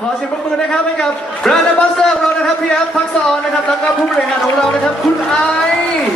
ขอเสียงปรบมือนะครับให้กับแบรนด์แอมบาสเตอร์ของเรานะครับพี่แอฟทักษอนนะครับแล้วก็ผู้บริหารของเรานะครับ คุณไอซ์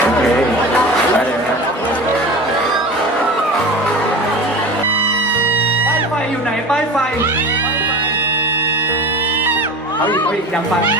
โอเคได้เลยครับป้ายไฟอยู่ไหนป้ายไฟป้ายไฟเอาอีกเอาอีกดังไฟถ้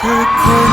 ธอคน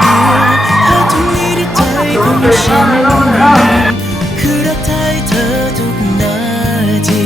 เดียวเธอที่มีในใจของฉัน คือรักแท้เธอทุกนาที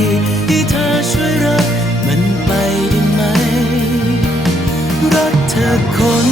ที่เธอช่วยรักมันไปได้ไหม รักเธอคน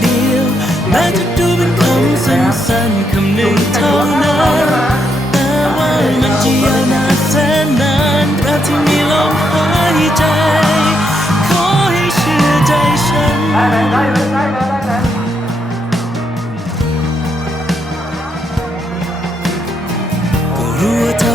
เดียวแม้จะดูเป็นคำสั้นๆคำหนึ่งเท่านั้น แต่ว่ามันจะยาว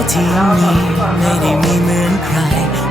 ท่าที่มีไม่ได้มีเหมือนใคร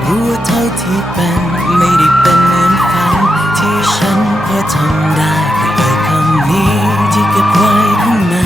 รู้ว่าเท่าที่เป็นไม่ได้เป็นเหมือนฝันที่ฉันพอทำได้คือเอ่ยคำนี้ที่เก็บไว้ข้างใน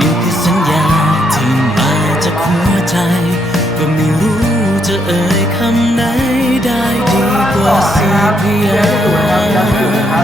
นี่คือสัญญาที่มาจากหัวใจ ก็ไม่รู้จะเอ่ยคำไหนได้ดีกว่าสี่พยา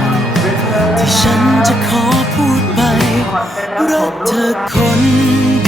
งค์ที่ฉันจะขอพูดไปรักเธอคนเด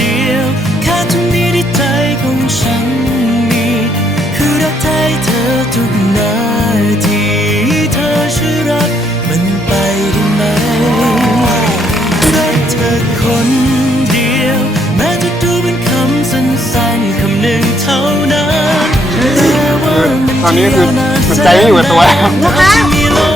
ียว ตอนนี้คือจะยาวนานมันใจไม่อยู่กับตัว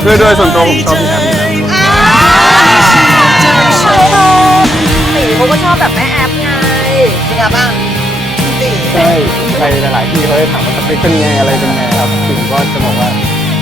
ด้วยด้วยส่วนตัวผมชอบพี่แอฟอยู่แล้วตีเขาก็ชอบแบบแม่แอปไงเป็นไงบ้างตีใช่ไปหลายๆที่เขาจะถามว่าสเปคเป็นไงอะไรเป็นไงครับถึงก็จะบอกว่า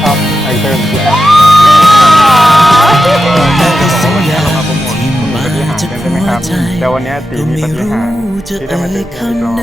ชอบไอเติมพี่แอฟแต่ก็สัญญามาโปรโมทที่มีมาปฏิหารย์จากกันใช่หัไหมวครับใจแต่วันนี้ตีก็มีไม่ปฏิรู้หารย์จะที่ได้เอ่มาเจยอพี่คำรอ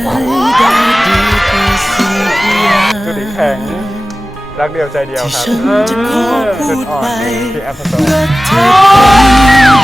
รักเดียวใจเดียวที่ครับฉันจะขอพูจุดดอ่อไปนที่แอปสโตร์รักเธอคนเดียว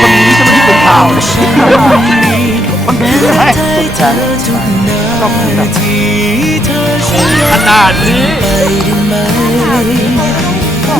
คนนี้จะไม่ได้เป็นข่าวคนนี้ใช่เธอทุกนาทีเธอช่วยขนาดนี้ไปได้ไหม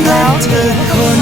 รักเธอคน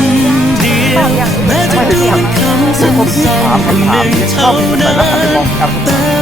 เดียวแม้จะดูเป็นคำสั้นๆคำหนึ่งเท่านั้นแต่ว่ามันจะ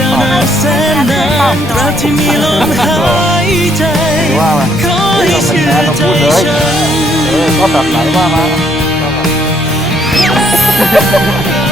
ยาวนานแสนนานตราบที่มีลมหายใจขอให้เชื่อใจฉันเออชอบแบบไหนว่ามา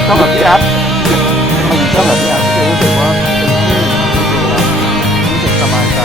ชอบแบบพี่แอฟชอบแบบพี่แอฟคือรู้สึกว่าเป็นที่รู้สึกสบายใจ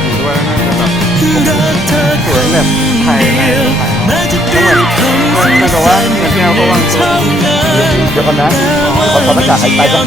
อยู่ด้วยแล้วน่าจะแบบรักเธอสวยแบบไทยในเดียไทยแม้จะดูคำสั้นแต่ว่าเหมือนพี่แอฟเขาวางตัว เท่านั้นเดี๋ยวก่อนนะขอถอดหน้ากากหายใจก่อน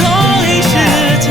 ขอให้เชื่อใจ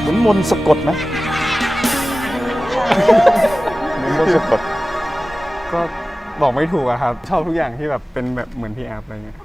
เหมือนมนต์สะกดนะเหมือนมนต์สะกด ก็บอกไม่ถูกอะครับ ชอบทุกอย่างที่แบบเป็นแบบเหมือนพี่แอฟอะไรเงี้ย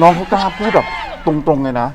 น้องเขากล้าพูดแบบตรงๆเลยนะ